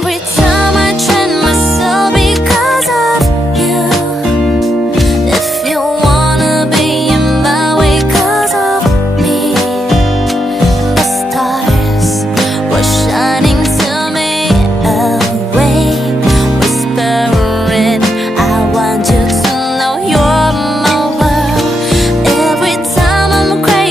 быть.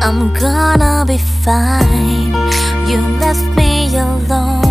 I'm gonna be fine. You left me alone.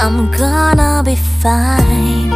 I'm gonna be fine.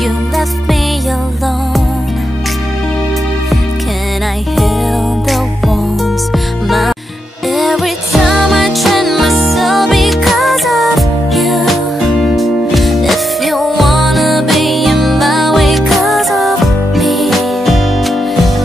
You left me alone. Can I heal the wounds? My Every time I train myself because of you. If you wanna be in my way cause of me.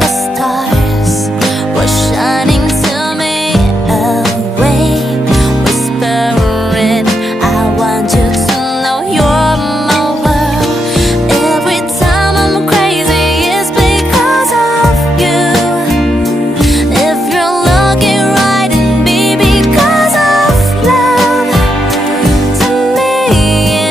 The stars will shine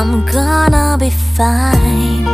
I'm gonna be fine.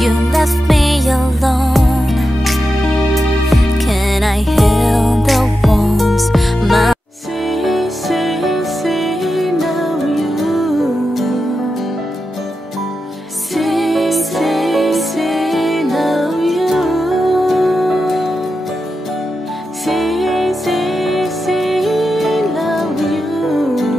You left me alone. Can I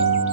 you.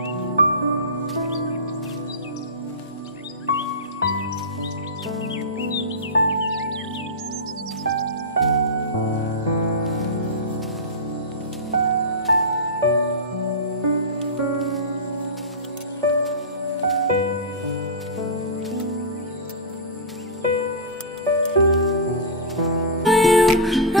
Nó